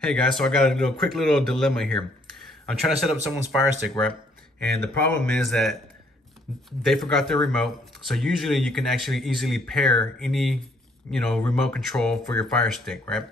Hey guys, so I got a little quick little dilemma here. I'm trying to set up someone's Fire Stick, right? And the problem is that they forgot their remote. So usually you can actually easily pair any, you know, remote control for your Fire Stick, right?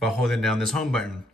By holding down this home button.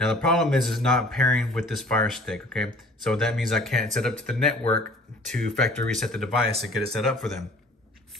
Now the problem is it's not pairing with this Fire Stick, okay? So that means I can't set up to the network to factory reset the device and get it set up for them.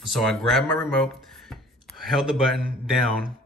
So I grabbed my remote, held the button down,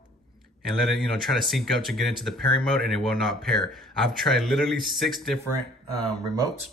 and let it, you know, try to sync up to get into the pairing mode and it will not pair. I've tried literally six different um, remotes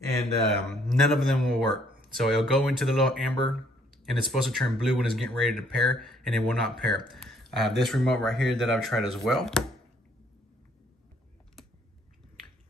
and um, none of them will work. So it'll go into the little amber and it's supposed to turn blue when it's getting ready to pair and it will not pair. Uh, this remote right here that I've tried as well.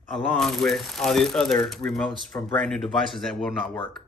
Along with all the other remotes from brand new devices that will not work.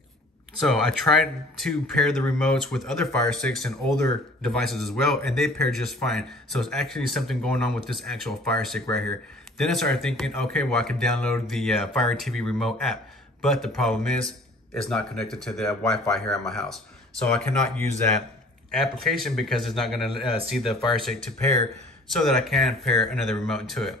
So I tried to pair the remotes with other Fire Sticks and older devices as well, and they pair just fine. So it's actually something going on with this actual Fire Stick right here. Then I started thinking, okay, well, I can download the uh, Fire TV remote app. But the problem is, it's not connected to the Wi-Fi here at my house. So I cannot use that application because it's not gonna uh, see the Fire Stick to pair so that I can pair another remote to it.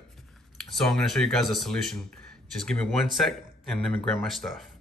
So I'm gonna show you guys a solution. Just give me one sec and let me grab my stuff.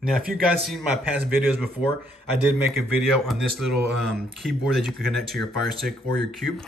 Now, if you guys seen my past videos before, I did make a video on this little um, keyboard that you can connect to your Fire Stick or your Cube.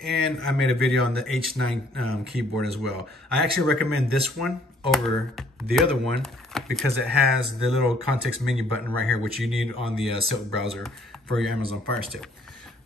And I made a video on the H9 um, keyboard as well. I actually recommend this one over the other one because it has the little context menu button right here, which you need on the uh, Silk browser for your Amazon Fire Stick.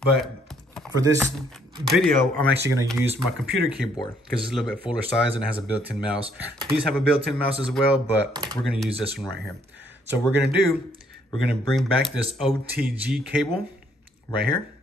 But for this video, I'm actually gonna use my computer keyboard because it's a little bit fuller size and it has a built-in mouse. These have a built-in mouse as well, but we're gonna use this one right here. So we're gonna do, we're gonna bring back this OTG cable right here.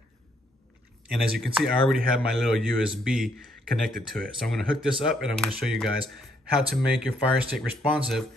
And as you can see, I already have my little USB connected to it. So I'm gonna hook this up and I'm gonna show you guys how to make your Fire Stick responsive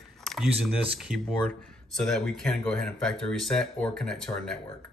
using this keyboard so that we can go ahead and factory reset or connect to our network.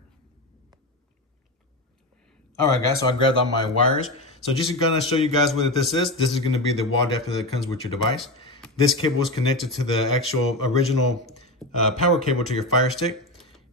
All right, guys, so I grabbed all my wires. So just gonna show you guys what this is. This is gonna be the wall adapter that comes with your device. This cable is connected to the actual original uh, power cable to your Fire Stick,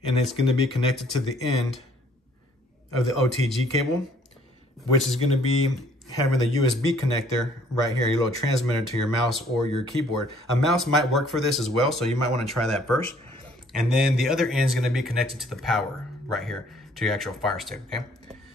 and it's gonna be connected to the end of the OTG cable, which is gonna be having the USB connector right here, your little transmitter to your mouse or your keyboard. A mouse might work for this as well, so you might wanna try that first. And then the other end is gonna be connected to the power right here, to your actual Fire Stick, okay?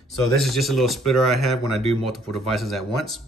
So this is just a little splitter I have when I do multiple devices at once.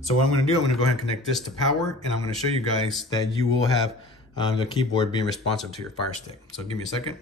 So what I'm gonna do, I'm gonna go ahead and connect this to power, and I'm gonna show you guys that you will have um, the keyboard being responsive to your Fire Stick. So give me a second.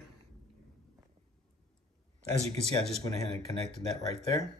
As you can see, I just went ahead and connected that right there.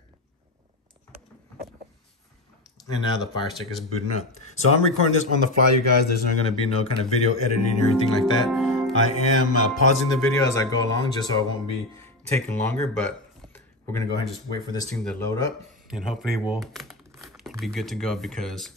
And now the Fire Stick is booting up. So I'm recording this on the fly, you guys. There's not gonna be no kind of video editing or anything like that. I am uh, pausing the video as I go along just so it won't be taking longer, but we're gonna go ahead and just wait for this thing to load up and hopefully we'll be good to go because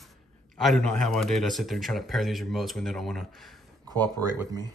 I do not have all day to sit there and try to pair these remotes when they don't wanna cooperate with me.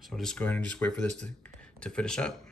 So I'll just go ahead and just wait for this to, to finish up.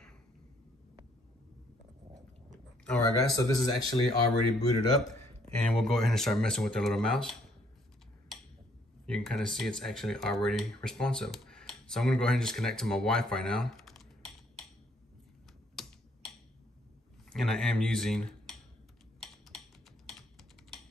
All right, guys, so this is actually already booted up and we'll go ahead and start messing with the little mouse. You can kind of see it's actually already responsive. So I'm gonna go ahead and just connect to my Wi-Fi now. And I am using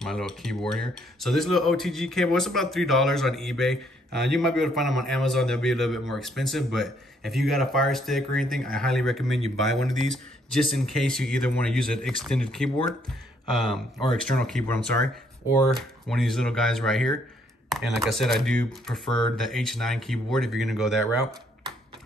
my little keyboard here. So this little OTG cable, it's about $3 on eBay. Uh, you might be able to find them on Amazon. They'll be a little bit more expensive, but if you got a Fire Stick or anything, I highly recommend you buy one of these just in case you either want to use an extended keyboard um, or external keyboard, I'm sorry, or one of these little guys right here. And like I said, I do prefer the H9 keyboard if you're gonna go that route.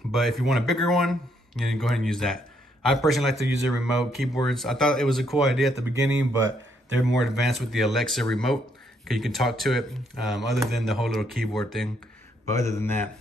But if you want a bigger one, you know, go ahead and use that. I personally like to use the remote keyboards. I thought it was a cool idea at the beginning, but they're more advanced with the Alexa remote you can talk to it um, other than the whole little keyboard thing. But other than that,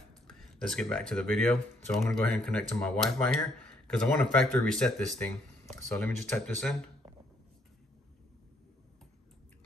let's get back to the video. So I'm gonna go ahead and connect to my Wi-Fi here because I want to factory reset this thing. So let me just type this in.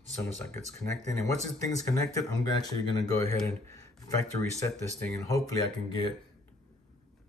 So soon as that gets connected. And once this thing's connected, I'm actually gonna go ahead and factory reset this thing and hopefully I can get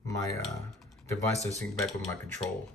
my uh, device to sync back with my control.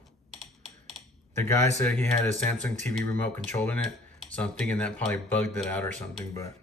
The guy said he had a Samsung TV remote control in it. So I'm thinking that probably bugged it out or something, but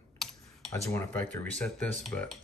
I just want to factory reset this, but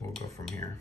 we'll go from here.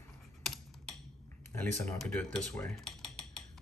At least I know I can do it this way.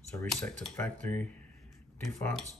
So reset to factory. defaults.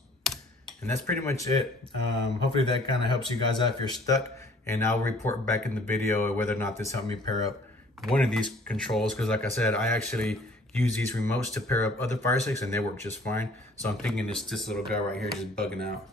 And that's pretty much it. Um, hopefully that kind of helps you guys out if you're stuck. And I'll report back in the video whether or not this helped me pair up one of these controls. Because like I said, I actually use these remotes to pair up other Fire Sticks and they work just fine. So I'm thinking it's this little guy right here just bugging out.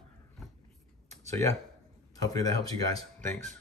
So yeah, hopefully that helps you guys. Thanks.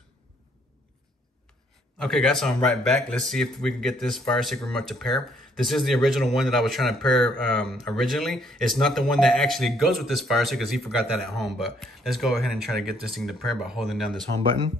Okay guys, so I'm right back. Let's see if we can get this Fire Stick remote to pair. This is the original one that I was trying to pair um, originally. It's not the one that actually goes with this Fire Stick because he forgot that at home. But let's go ahead and try to get this thing to pair by holding down this home button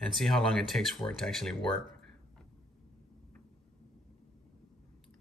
and see how long it takes for it to actually work.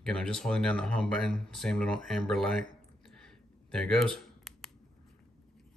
Again, I'm just holding down the home button, same little amber light. There it goes.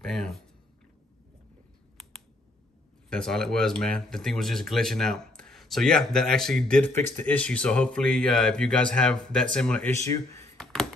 Bam. That's all it was, man. The thing was just glitching out. So yeah, that actually did fix the issue. So hopefully uh, if you guys have that similar issue,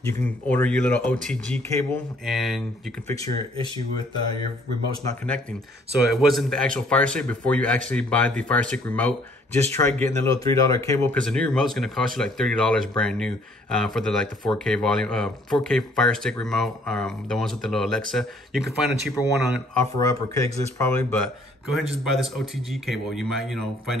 you can order your little OTG cable and you can fix your issue with uh, your remotes not connecting. So it wasn't the actual Fire Stick. Before you actually buy the Fire Stick remote, just try getting the little $3 cable because the new remote is going to cost you like $30 brand new uh, for the like the 4K volume, uh, 4K Fire Stick remote, um, the ones with the little Alexa. You can find a cheaper one on OfferUp or Craigslist probably, but go ahead and just buy this OTG cable. You might, you know, find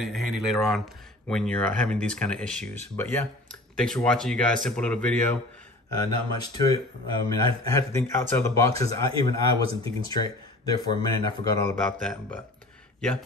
it handy later on when you're uh, having these kind of issues. But yeah, thanks for watching you guys. Simple little video. Uh, not much to it. I mean, I, had to think outside of the boxes. I, even I wasn't thinking straight there for a minute. I forgot all about that. But yeah,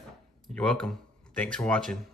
you're welcome. Thanks for watching.